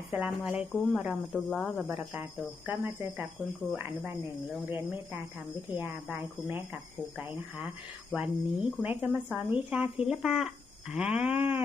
อัสสลามุอะลัยกุมวะเรามะตุลลอฮ์วะบารากาตุก็มาเจอกับคุณครูอนุบาลหนึ่งโรงเรียนเมตตาธรรมวิทยาบายครูแม่กับครูไกด์นะคะ วันนี้ครูแม่จะมาสอนวิชาศิลปะ อ่า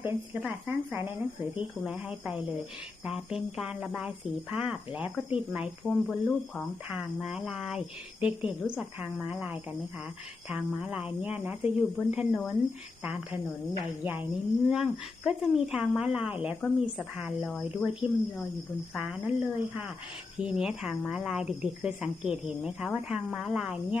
เป็นศิลปะสร้างสรรค์ในหนังสือที่ครูแม่ให้ไปเลย แต่เป็นการระบายสีภาพแล้วก็ติดไหมพรมบนรูปของทางม้าลาย เด็กๆรู้จักทางม้าลายกันไหมคะ ทางม้าลายเนี่ยนะจะอยู่บนถนน ตามถนนใหญ่ๆในเมือง ก็จะมีทางม้าลายแล้วก็มีสะพานลอยด้วยที่มันลอยอยู่บนฟ้านั่นเลยค่ะ ทีนี้ทางม้าลายเด็กๆเคยสังเกตเห็นไหมคะว่าทางม้าลายเนี่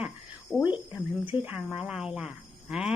ย อุ๊ยทำไมมันชื่อทางม้าลายล่ะ อ่า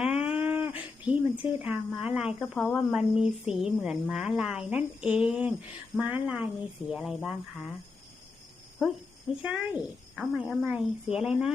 ที่มันชื่อทางม้าลายก็เพราะว่ามันมีสีเหมือนม้าลายนั่นเอง ม้าลายมีสีอะไรบ้างคะเฮ้ยไม่ใช่ เอาใหม่เอาใหม่สีอะไรนะ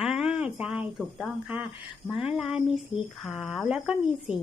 อ่าใช่ถูกต้องค่ะ ม้าลายมีสีขาวแล้วก็มีสี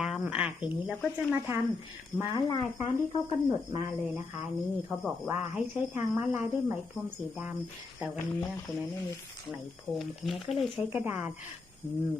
ดำอะทีนี้เราก็จะมาทำม้าลายตามที่เขากำหนดมาเลยนะคะ นี่เขาบอกว่าให้ใช้ทางม้าลายด้วยไหมพรมสีดำแต่วันนี้คุณแม่ไม่มีไหมพรมคุณแม่ก็เลยใช้กระดาษ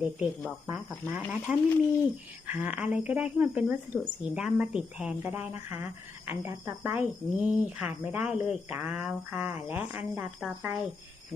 เด็กๆบอกม้ากับม้านะ ถ้าไม่มีหาอะไรก็ได้ที่มันเป็นวัสดุสีดำมาติดแทนก็ได้นะคะ อันดับต่อไปนี่ขาดไม่ได้เลยกาวค่ะ และอันดับต่อไป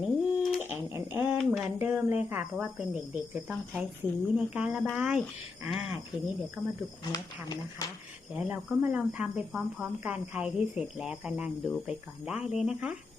นี่แอนแอนแอนเหมือนเดิมเลยค่ะ เพราะว่าเป็นเด็กๆจะต้องใช้สีในการระบายอ่าทีนี้เดี๋ยวก็มาดูคุณแม่ทำนะคะ แล้วเราก็มาลองทำไปพร้อมๆกันใครที่เสร็จแล้วก็นั่งดูไปก่อนได้เลยนะคะ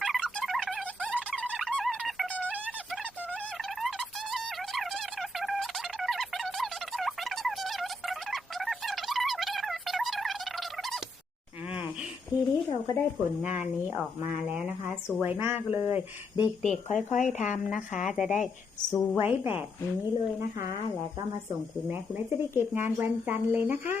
ทีนี้เราก็ได้ผลงานนี้ออกมาแล้วนะคะ สวยมากเลย เด็กๆค่อยๆทำนะคะ จะได้สวยแบบนี้เลยนะคะ แล้วก็มาส่งคุณแม่คุณแม่จะได้เก็บงานวันจันทร์เลยนะคะ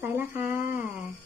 ไปละค่ะ